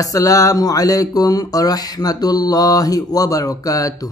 আসসালামু আলাইকুম রহমতুল্লাহি ওবরকাতু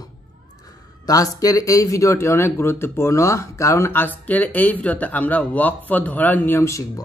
তো আজকের এই ভিডিওটি অনেক গুরুত্বপূর্ণ, কারণ আজকের এই ভিডিওতে আমরা ওয়াকফ ধরার নিয়ম শিখব।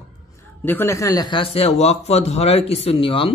দেখুন, এখানে লেখা আছে, ওয়াকফ ধরার কিছু নিয়ম,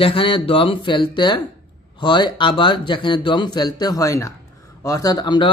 যেখানে দম ফেলতে হয়, আবার যেখানে দম ফেলতে হয় না। অর্থাৎ আমরা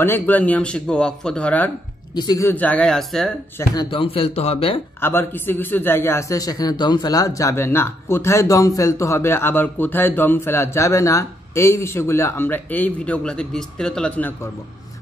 অনেকগুলো নিয়ম শিখব ওয়াকফ ধরার। কিছু কিছু জায়গায় আছে, সেখানে দম ফেলতে হবে। আবার কিছু কিছু জায়গায় আছে, সেখানে দম ফেলা যাবে না। কোথায় দম ফেলতে হবে, আবার কোথায় দম ফেলা যাবে না, এই বিষয়গুলো আমরা এই ভিডিওগুলোতে বিস্তারিত আলোচনা করব।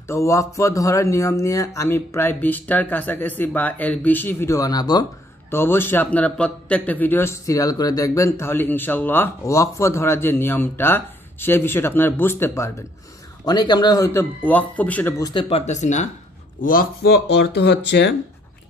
তো ওয়াকফ ধরার নিয়ম নিয়ে আমি প্রায় বিশটার কাছাকাছি বা এর বেশি ভিডিও বানাবো। তো অবশ্যই আপনারা প্রত্যেকটা ভিডিও সিরিয়াল করে দেখবেন, তাহলে ইনশাল্লাহ ওয়াকফ ধরার যে নিয়মটা, সেই বিষয়টা আপনারা বুঝতে পারবেন। অনেকে আমরা হয়তো ওয়াকফ বিষয়টা বুঝতে পারতেছি না ওয়াকফ অর্থ হচ্ছে,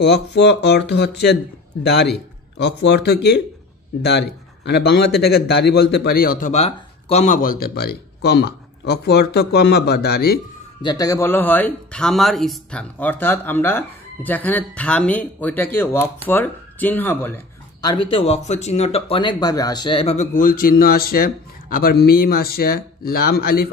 ওয়াকফ অর্থ হচ্ছে দাড়ি। ওয়াকফ অর্থ কি? দাড়ি। আমরা বাংলাতে এটাকে দাড়ি বলতে পারি অথবা কমা বলতে পারি। কমা। ওয়াকফ অর্থ কমা বা দাড়ি, যেটাকে বলা হয় থামার স্থান। অর্থাৎ আমরা যেখানে থামি, ওইটাকে ওয়াকফর চিহ্ন বলে। আরবিতে ওয়াকফর চিহ্নটা অনেকভাবে আসে। এভাবে গোল চিহ্ন আসে, আবার মিম আসে, লাম আলিফ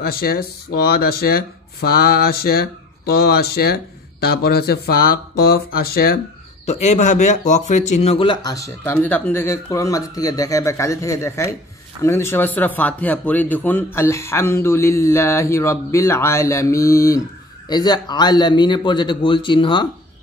আসে, সদ আসে, ফা আসে, ত আসে। তারপরে হচ্ছে ফা, কফ আসে। তো এইভাবে ওয়াকফের চিহ্নগুলো আসে। তো আমি যদি আপনাদেরকে কোরআন মাঝে থেকে দেখাই বা কাজে থেকে দেখাই, আমরা কিন্তু সবাই সুরা ফাতিহা পড়ি। দেখুন, আলহামদুলিল্লাহি রব্বিল আলামিন। এই যে আলামিনের পর যেটা গোল চিহ্ন,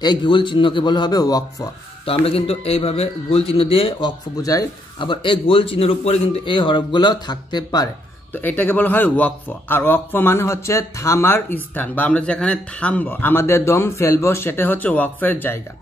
এই গোল চিহ্নকে বলা হবে ওয়াকফ। তো আমরা কিন্তু এইভাবে গোল চিহ্ন দিয়ে ওয়াকফ বোঝাই। আবার এই গোল চিহ্নের উপরে কিন্তু এই হরফগুলো থাকতে পারে। তো এটাকে বলা হয় ওয়াকফ। আর ওয়াকফ মানে হচ্ছে থামার স্থান বা আমরা যেখানে থামবো, আমাদের দম ফেলব, সেটা হচ্ছে ওয়াকফের জায়গা।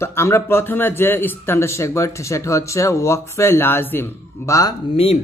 তো আমরা প্রথমে যে স্থানটা শিখব, সেটা হচ্ছে ওয়াকফে লাজিম বা মিম।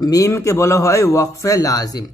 মিমকে বলা হয় ওয়াকফে লাজিম।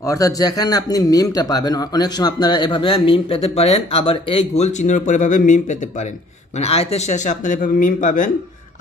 অর্থাৎ যেখানে আপনি মিমটা পাবেন অনেক সময় আপনারা এভাবে মিম পেতে পারেন, আবার এই গোল চিহ্নের উপর এভাবে মিম পেতে পারেন। মানে আয়তের শেষে আপনারা এভাবে মিম পাবেন,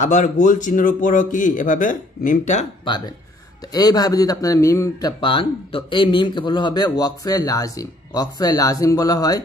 আবার গোল চিহ্নের উপরও কি এভাবে মিমটা পাবেন। তো এইভাবে যদি আপনারা মিমটা পান, তো এই মিমকে বলা হবে ওয়াকফে লাজিম। ওয়াকফে লাজিম বলা হয়।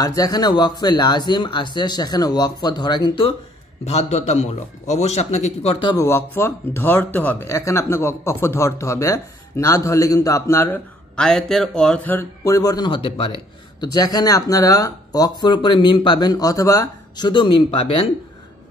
আর যেখানে ওয়াকফে লাজিম আছে, সেখানে ওয়াকফ ধরা কিন্তু বাধ্যতামূলক। অবশ্যই আপনাকে কি করতে হবে? ওয়াকফ ধরতে হবে। এখানে আপনাকে ওয়াকফ ধরতে হবে। না ধরলে কিন্তু আপনার আয়াতের অর্থের পরিবর্তন হতে পারে। তো যেখানে আপনারা ওয়াকফের উপরে মিম পাবেন অথবা শুধু মিম পাবেন,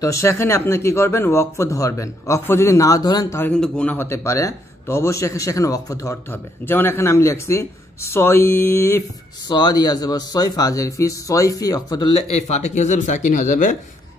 তো সেখানে আপনি কি করবেন? ওয়াকফ ধরবেন। ওয়াকফ যদি না ধরেন, তাহলে কিন্তু গুণা হতে পারে। তো অবশ্যই সেখানে ওয়াকফ ধরতে হবে। যেমন এখানে আমি লিখছি সইফ স দিয়া যাবে সইফ হাজের, ফি সইফি অক্ষ ধরলে এই ফাটা কি হয়ে যাবে? সাকিন হয়ে যাবে।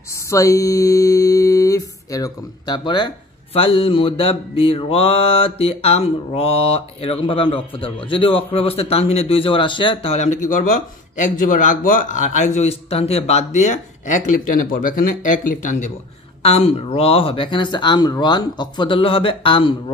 সইফ এরকম। তারপরে, ফাল মুদাব্বিরাতি আম র এরকম ভাবে আমরা অক্ষ ধরবো। যদি অক্ষর অবস্থায় তানভিনে দুই জবর আসে, তাহলে আমরা কি করব? এক জবর রাখব আর আরেক জবর স্থান থেকে বাদ দিয়ে এক লিপটানে পড়ব। এখানে এক লিপটান দেবো। আম র হবে। এখানে আছে আম রন অক্ষ ধরলে হবে আম র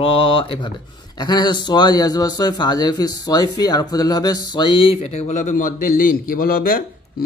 এভাবে। এখানে আছে সয়, ইয়াজবা সয় ফাজাফি সয়ফি, আর অক্ষ হবে সয়ফ। এটাকে বলা হবে মধ্যে লিন। কি বলা হবে?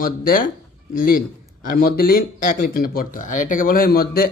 মধ্যে লিন। আর মধ্যে লিন এক লিপটানে পড়তে আর এটাকে বলা হয় মধ্যে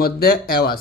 মধ্যে অ্যাওয়াজ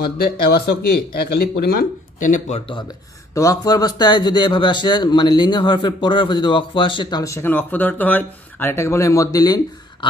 মধ্যে অ্যাওয়াজও কি? এক লিপ পরিমাণ টেনে পড়তে হবে। তো ওয়াকফ অবস্থায় যদি এভাবে আসে মানে লিনের হরফের পরের যদি ওয়াকফ আসে, তাহলে সেখানে ওয়াকফ ধরতে হয়। আর এটাকে বলা হয় মধ্যে লিন।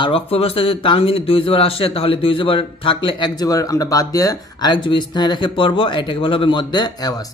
আর ওয়াকফ অবস্থায় যদি তানমিনে দুই জোবার আসে, তাহলে দুই জোবার থাকলে এক জোবার আমরা বাদ দিয়ে আরেক জোবার স্থানে রেখে পড়ব, এটাকে বলা হবে মধ্যে অ্যাওয়াজ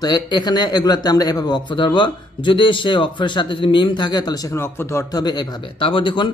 তো এখানে এগুলোতে আমরা এভাবে ওয়াকফ ধরবো। যদি সেই ওয়াকফের সাথে যদি মিম থাকে, তাহলে সেখানে ওয়াকফ ধরতে হবে এভাবে। তারপর দেখুন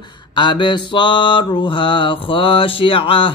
আবে সরুহা খশিআহ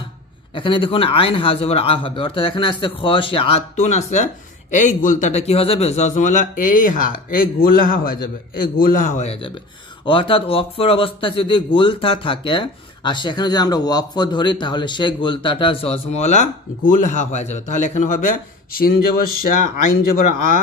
এখানে দেখুন, আইন হাজবর আ হবে। অর্থাৎ এখানে আসছে খসি আতুন আছে। এই গুলতাটা কি হয়ে যাবে? জজমলা এই হা, এই গুলহা হয়ে যাবে, এই গুলহা হয়ে যাবে। অর্থাৎ ওয়াকফর অবস্থায় যদি গুলতা থাকে, আর সেখানে যদি আমরা ওয়াকফ ধরি, তাহলে সেই গুলতাটা জজমলা গুলহা হয়ে যাবে। তাহলে এখানে হবে সিনজবর শাহ আইন জবর আ,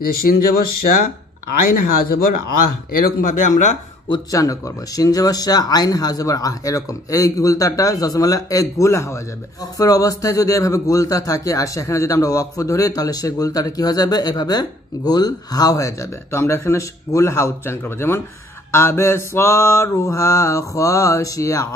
যে সিনজবর শাহ আইন হাজবর আহ, এরকমভাবে আমরা উচ্চারণ করব। সিনজবর শাহ আইন হাজবর আহ, এরকম। এই গুলতাটা জজমালা এই গুলহা হয়ে যাবে। ওয়াকফের অবস্থায় যদি এভাবে গুলতা থাকে, আর সেখানে যদি আমরা ওয়াকফ ধরি, তাহলে সেই গুলতাটা কি হয়ে যাবে? এভাবে গুল হাও হয়ে যাবে। তো আমরা এখানে গুল হা উচ্চারণ করব। যেমন আবে সরুহা খশিআহ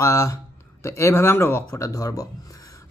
তো এইভাবে আমরা ওয়াকফটা ধরবো।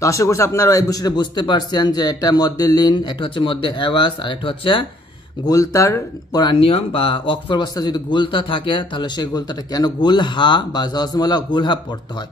তো আশা করছি আপনারা এই বিষয়টা বুঝতে পারছেন যে এটা মধ্যে লিন, এটা হচ্ছে মধ্যে অ্যাওয়াজ আর এটা হচ্ছে গুলতার পড়ার নিয়ম বা অক্ষর অবস্থা যদি গোলতা থাকে, তাহলে সেই গোলতাটা কেন? গোল হা বা জজমলা গোল হা পড়তে হয়।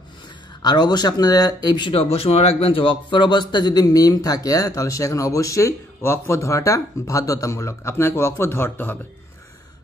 আর অবশ্যই আপনারা এই বিষয়টি অবশ্যই মনে রাখবেন যে অক্ষর অবস্থা যদি মিম থাকে, তাহলে সেখানে অবশ্যই অক্ষর ধরাটা বাধ্যতামূলক। আপনাকে অক্ষর ধরতে হবে।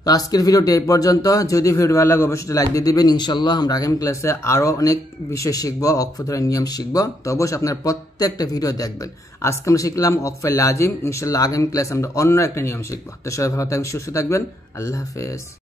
তো আজকের ভিডিওটি এই পর্যন্ত। যদি ভিডিও ভালো লাগে, অবশ্যই লাইক দিয়ে দেবেন। ইনশাল্লাহ আমরা আগামী ক্লাসে আরও অনেক বিষয় শিখব অক্ষ নিয়ম শিখব। তো অবশ্যই আপনার প্রত্যেকটা ভিডিও দেখবেন। আজকে আমরা শিখলাম অকফে লাজিম। ইনশাল্লাহ আগামী ক্লাসে আমরা অন্য একটা নিয়ম শিখব। তো সবাই ভালো থাকবেন, সুস্থ থাকবেন। আল্লাহ হাফেজ।